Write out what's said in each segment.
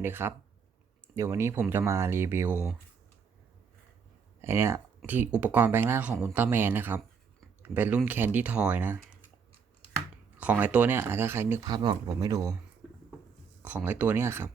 วัสดีครับ เดี๋ยววันนี้ผมจะมารีวิวไอเนี้ยที่อุปกรณ์แปลงร่างของอุลตร้าแมนนะครับ เป็นรุ่นแคนดี้ทอยนะ ของไอตัวเนี้ยถ้าใครนึกภาพไม่ออกผมไม่ดู ของไอตัวเนี้ยครับ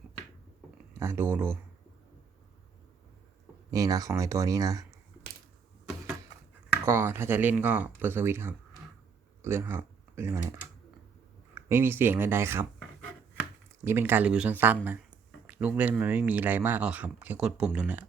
อะดูดู นี่นะของไอตัวนี้นะ ก็ถ้าจะเล่นก็เปิดสวิตช์ครับ เลื่อนครับเลื่อนมาเนี่ยไม่มีเสียงใดๆครับ นี่เป็นการรีวิวสั้นๆนะ ลูกเล่นมันไม่มีอะไรมากหรอกครับ แค่กดปุ่มตรงนี้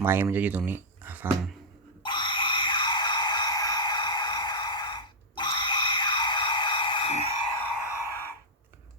ไมค์มันจะอยู่ตรงนี้ ฟัง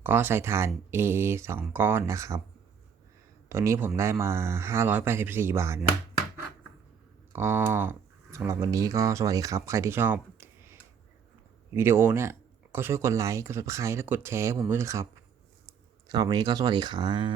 ก็ใส่ฐาน AA สองก้อนนะครับ ตัวนี้ผมได้มา 584 บาทนะ ก็สำหรับวันนี้ก็สวัสดีครับ ใครที่ชอบวิดีโอเนี่ย ก็ช่วยกดไลค์ กด subscribe และกดแชร์ให้ผมด้วยนะครับสำหรับวันนี้ก็สวัสดีครับ